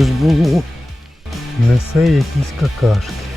щось було. Несе якісь какашки.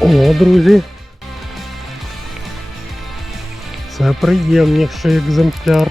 О, друзі. Це приємніший екземпляр.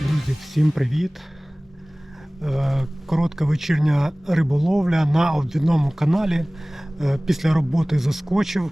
Друзі, всім привіт! Е, Коротка вечірня риболовля на обвідному каналі. Е, Після роботи заскочив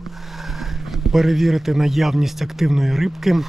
перевірити наявність активної рибки. Е,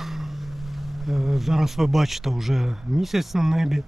Зараз ви бачите вже місяць на небі.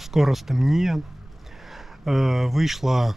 Скоро стемніє. Вийшла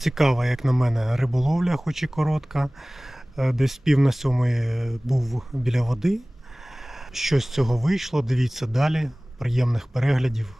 цікава, як на мене, риболовля, хоч і коротка. Е, Десь пів на сьомої був біля води. Що з цього вийшло, дивіться далі. Приємних переглядів.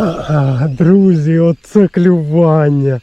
друзі, оце клювання.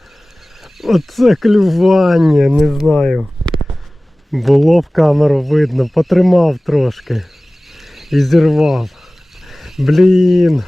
Оце клювання, не знаю. Було в камеру видно, потримав трошки і зірвав. Блін.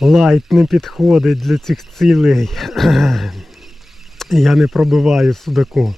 Лайт не підходить для цих цілей. Я не пробиваю судаку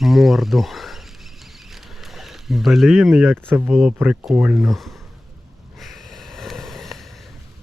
морду. Блін, як це було прикольно.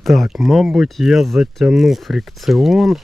Так, мабуть, я затягну фрикціон.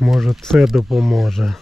Може це допоможе.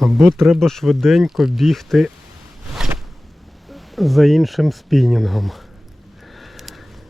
Або треба швиденько бігти за іншим спінінгом.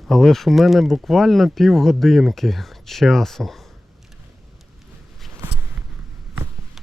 Але ж у мене буквально півгодинки часу.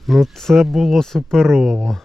Ну це було суперово.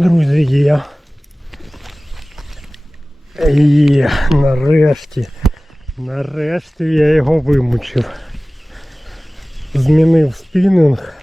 Друзі, є. Є, нарешті. Нарешті я його вимучив. Змінив спінінг.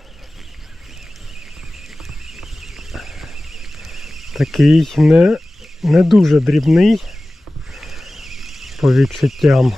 Такий не, не дуже дрібний по відчуттям.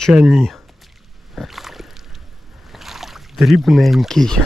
Хоча ні. Дрібненький.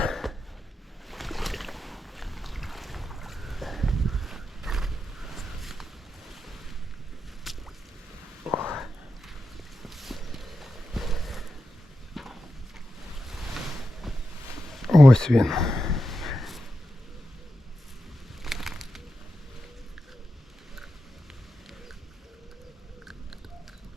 Ось він.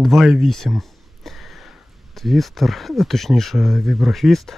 Два і вісім. Твістер, е, точніше віброхвіст.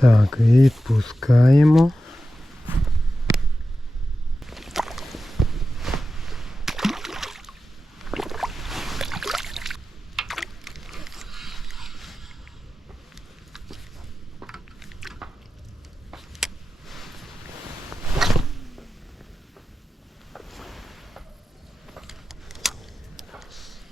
Так, відпускаємо.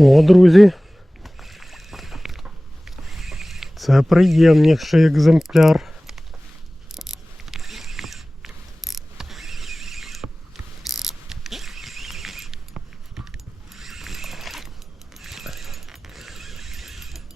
О, друзі. Це приємніший екземпляр.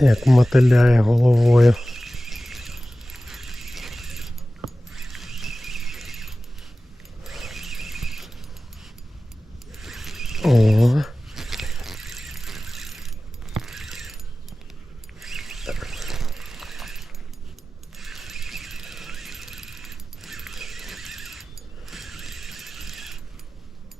Як мотиляє головою. О.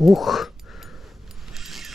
Ух,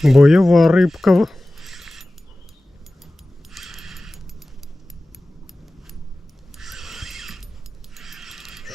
бойова рибка.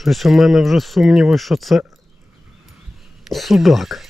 Щось у мене вже сумніви, що це судак.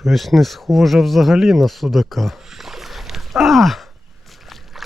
Щось не схоже взагалі на судака.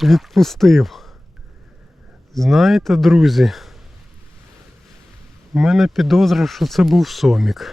Відпустив. Знаєте, друзі, у мене підозра, що це був сомік.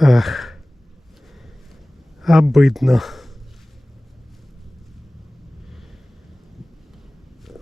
Ах. Обидно.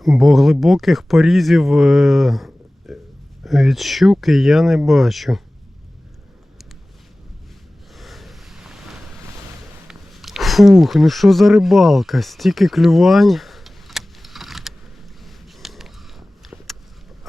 Бо глибоких порізів е, від щуки я не бачу. Фух, ну що за рибалка? Стільки клювань.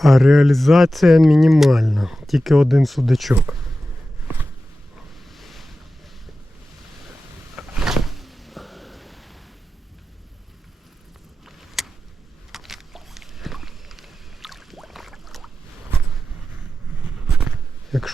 А реалізація мінімальна. Тільки один судачок.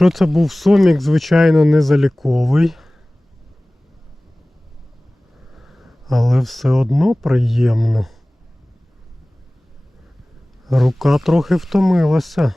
Якщо це був сомік, звичайно, не заліковий. Але все одно приємно. Рука трохи втомилася.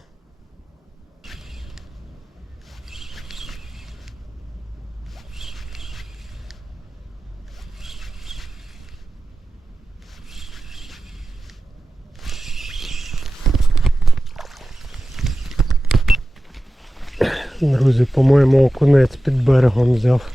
Друзі, по-моєму, окунець під берегом взяв.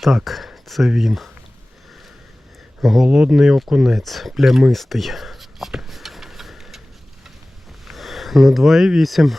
Так, це він. Голодний окунець, плямистий. На 2,8.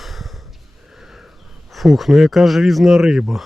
Фух, ну яка ж візна риба.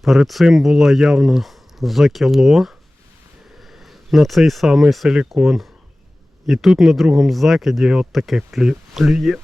Перед цим була явно за кіло на цей самий силікон. І тут на другому закиді от таке клює.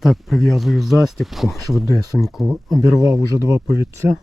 Так, прив'язую застібку швидесенько. Обірвав уже два повідця.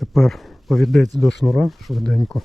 Тепер повідець до шнура швиденько.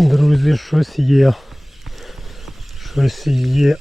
Друзі, щось є. Щось є.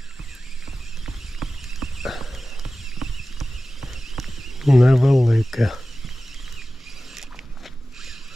Невелике.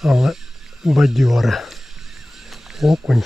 Але бадьоре. Окунь.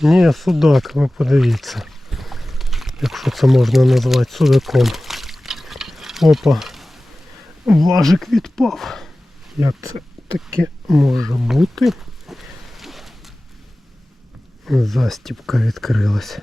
Ні, судак, ви подивіться. Якщо це можна назвати судаком. Опа. Важик відпав. Як це таке може бути? Застіпка відкрилась.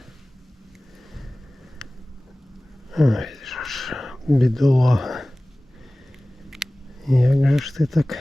Ой, же ж, бідолага. Як же ж ти так?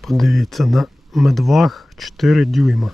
Подивіться на медваг 4 дюйма.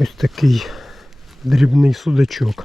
Ось такий дрібний судачок.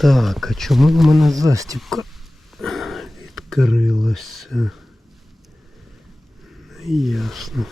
Так, а чому в мене застівка відкрилася? Ясно.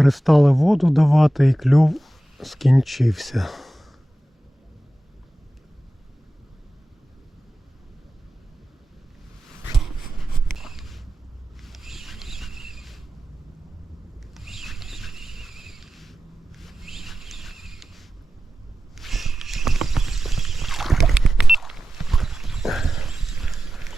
Перестали воду давати і кльов скінчився.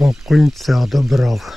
Окунця добрав.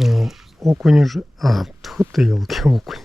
О, окунь уже. А, тьфу ти йолки, окунь.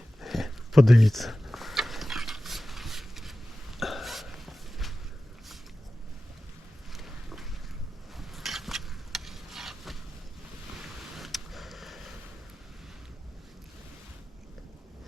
Подивіться.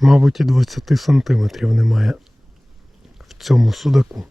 Мабуть, і 20 сантиметрів немає в цьому судаку.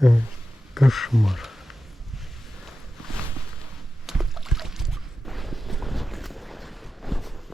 Кошмар.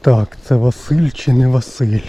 Так, це Василь чи не Василь?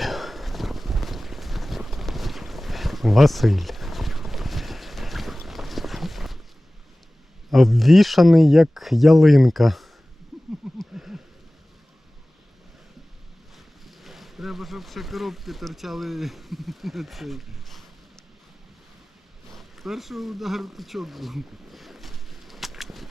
Василь. Обвішаний як ялинка. Треба, щоб ще коробки торчали на цей. Перший удар тичок був.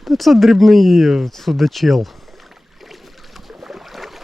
Та це дрібний судачел.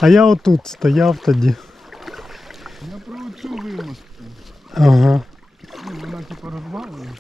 А я отут стояв тоді. Я про цю вимостку. Ага. Ну, вона типу розбавлена.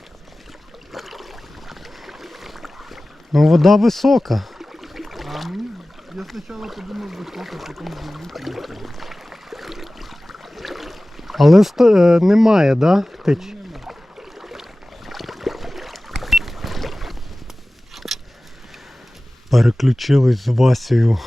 Ну вода висока. А мені, я спочатку подумав високо, потім дивлюся. Але сто- е, немає, да? Тич? Переключились з Васею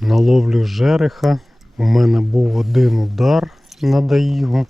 на ловлю жереха. У мене був один удар на даїгу.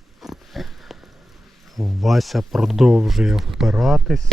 Вася продовжує впиратись.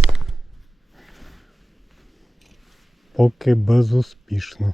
Поки безуспішно.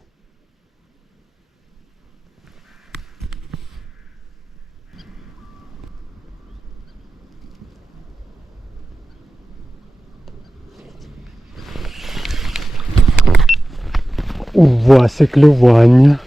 У Васі клювання.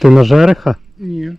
Ти на жереха? Ні.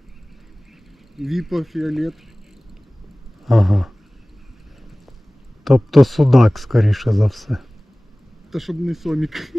Віпа фіолет. Ага. Тобто судак, скоріше за все. Та щоб не сомік.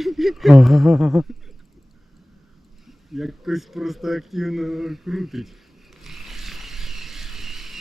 Ага. Якось просто активно крутить.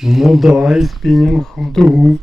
Ну да, і спінінг в дугу.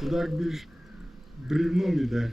Судак більш брівном іде.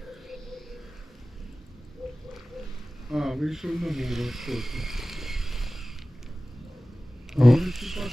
А, вийшов на мову, що це. О. Може так.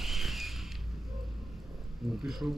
Ну, пішов.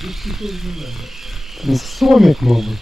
Ти пішов з мене. Сомік, мабуть.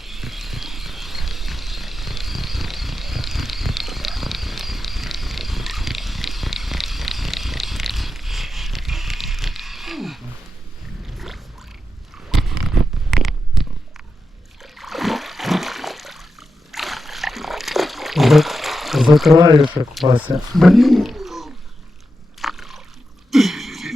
За краєшок, Вася. Блін.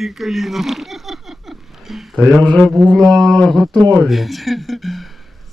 І коліном. Та я вже був на готові.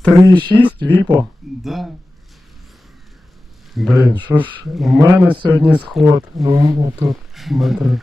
3,6 віпо. Да. Блін, що ж, у мене сьогодні сход. Ну, тут метри.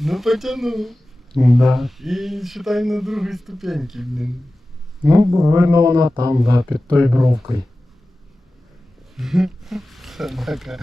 Ну потягнув. Да. І считай на другій ступеньці, блін. Ну, видно вона там, да, під той бровкою. Собака.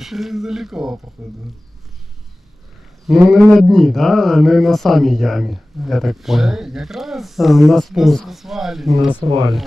Ще далеко, походу. Ну не на дні, да? а не на самій ямі, я так понял. Ще якраз А, на спуск. на свалі. На свалі.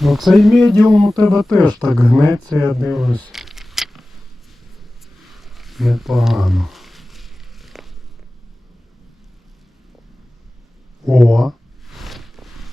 Ну цей медіум у тебе теж так гнеться, я дивлюсь. Непогано. О!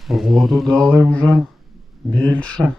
Воду дали вже більше.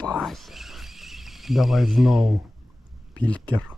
Вася. Давай знову. Пількер.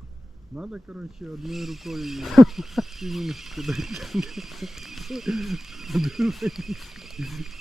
Надо, короче, одною рукою мінус кидати.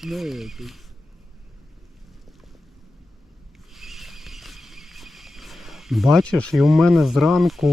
Ну, это. Бачиш, і у мене зранку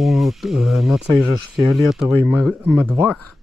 е, на цей же ж фіолетовий медвах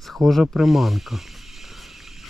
схожа приманка.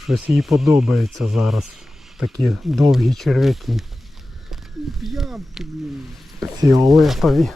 Щось їй подобається зараз. Такі довгі черв'яки. П'явки, блін. Фіолетові.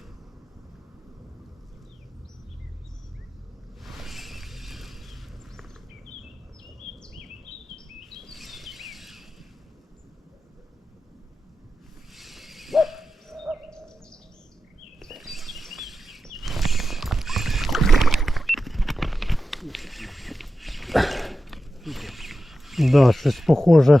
Да, щось похоже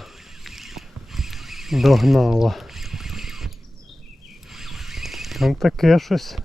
догнало. Там таке щось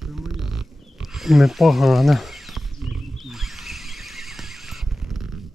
Це непогане.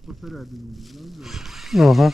Посередині? Ага.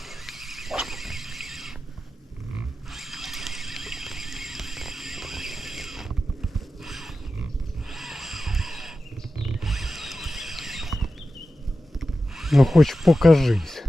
Ну хоч покажись.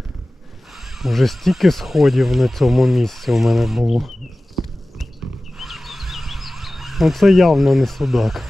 Уже стільки сходів на цьому місці у мене було. Ну це явно не судак.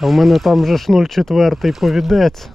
А в мене там же ж 0,4 повідець.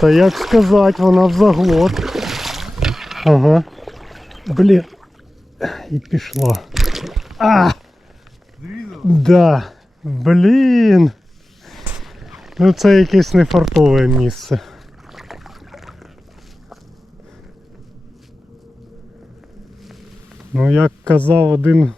Та як сказати, вона в заглот. Ага. Блін. І пішла. А! Да. Блін. Ну це якесь нефартове місце. Ну, як казав один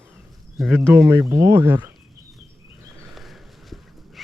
відомий блогер,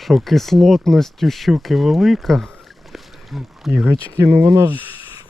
що кислотність у щуки велика. І гачки, ну вона ж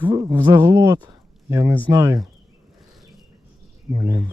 в заглот. Я не знаю. Блін.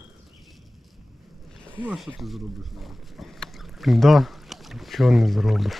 Ну, а що ти зробиш? Да, чого не зробиш.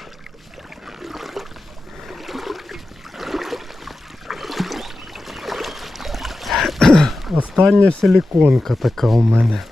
Остання силіконка така у мене.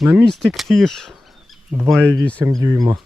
На Mystic Fish 2,8 дюйма.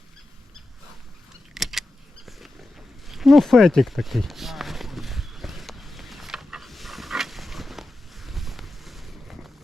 Ну, фетик такий.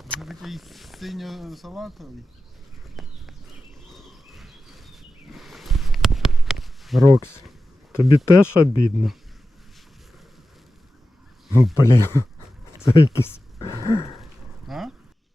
Це такий синьо-салатовий. Рокс, тобі теж обідно. Ну, блін, це якийсь. А?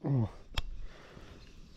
О.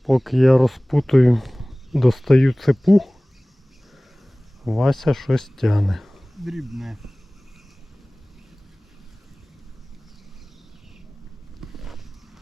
Поки я розпутую, достаю цепу, Вася щось тяне. Дрібне.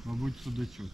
Мабуть, судачок.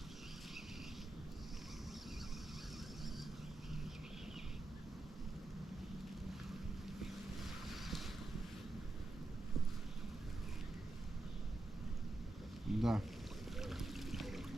Да.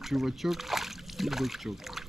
Чувачок, судачок.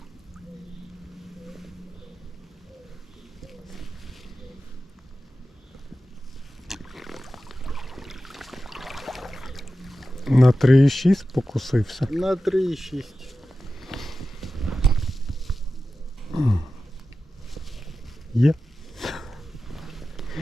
На 3,6 покусився. На 3,6. Є.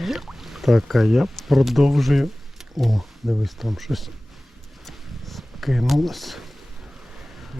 Є. Так, а я продовжую. О, дивись, там щось скинулось.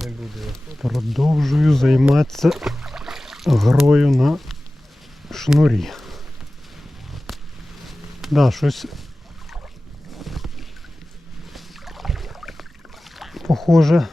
Не буду я. Продовжую займатися грою на шнурі. Да, щось похоже,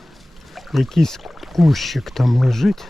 якийсь кущик там лежить.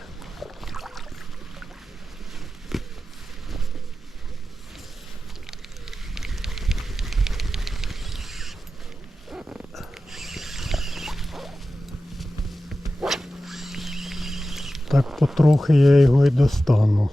Так потрохи я його і достану.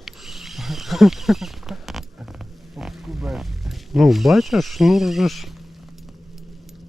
Ну, бачиш, шнур же ж.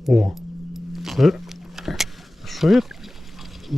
О.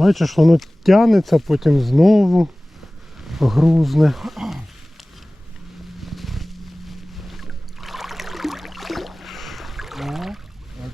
Бачиш, воно тягнеться, потім знову грузне.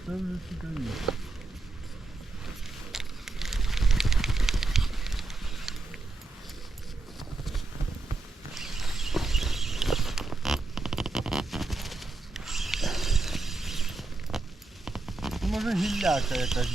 Це. Ну, Може гілляка якась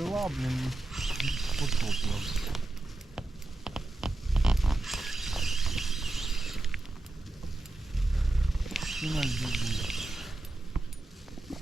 плила, блін, льду?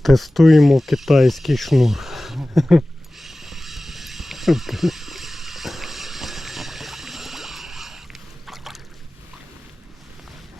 Тестуємо китайський шнур.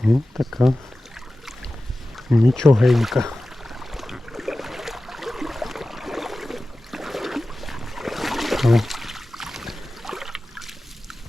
Ну, така нічогенька. О.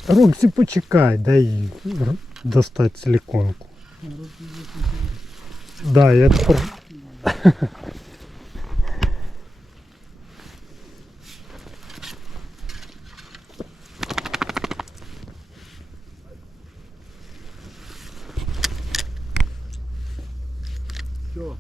Роксі, почекай, дай достати силиконку. Да, я тепер Все.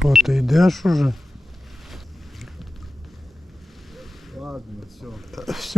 Що, ти уже?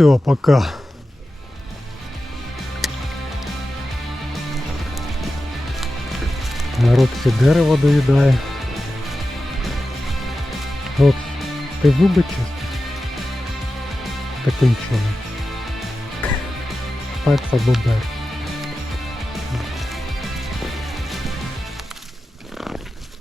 все. Все, пока. Роксі дерево доїдає. Рокс, ти зуби чистиш? Таким чином. Так, це бобер.